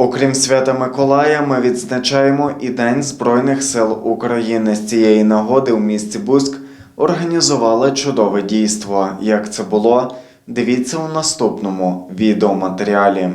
Окрім свята Миколая, ми відзначаємо і День Збройних сил України. З цієї нагоди у місті Буск організували чудове дійство. Як це було? Дивіться у наступному відеоматеріалі.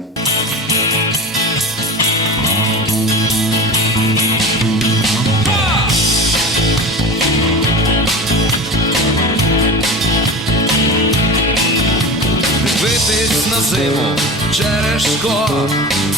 Дивитись на зиму через шкло,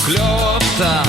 кльово так,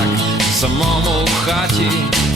самому в хаті,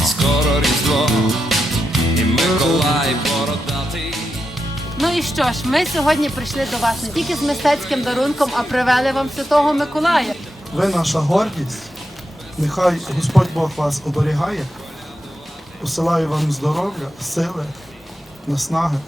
скоро різдво, і Миколай бородатий. Ну і що ж, ми сьогодні прийшли до вас не тільки з мистецьким дарунком, а привели вам Святого Миколая. Ви наша гордість. Нехай Господь Бог вас оберігає. Посилаю вам здоров'я, сили, наснаги.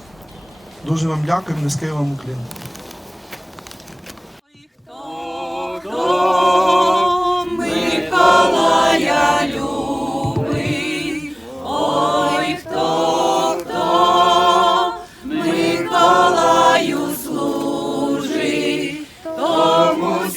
Дуже вам дякую, низький вам уклін.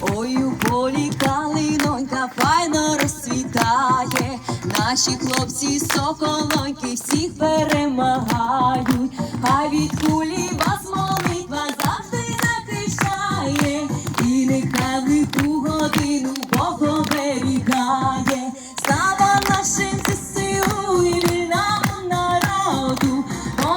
Ой, у полі калинонька файно розцвітає. Наші хлопці соколоньки всіх перемагають. А від кулі вас молитва завжди захищає. І нехай в лиху годину Бог оберігає. Слава нашим ЗСУ і вільному народу, бо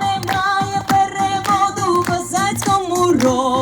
немає переводу козацькому роду.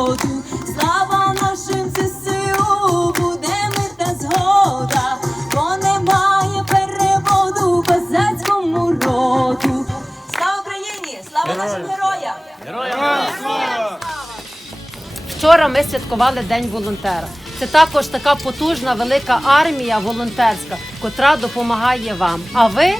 Вчора ми святкували День волонтера. Це також така потужна велика армія волонтерська, котра допомагає вам. А ви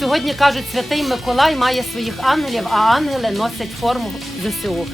сьогодні кажуть, святий Миколай має своїх ангелів, а ангели носять форму ЗСУ.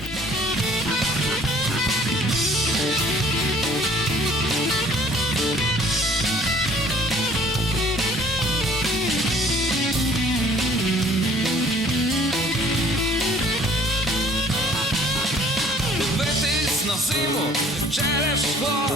Через шкло,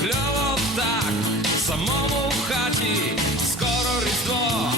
кльово так, самому в хаті, скоро різдво.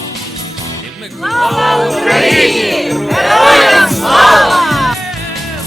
Миколай Україні! Героям слава!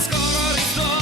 Скоро різдво,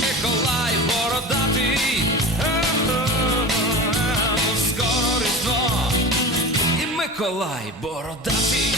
Миколай бородатий. Скоро різдво, і Миколай бородатий.